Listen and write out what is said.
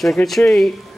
Trick or treat.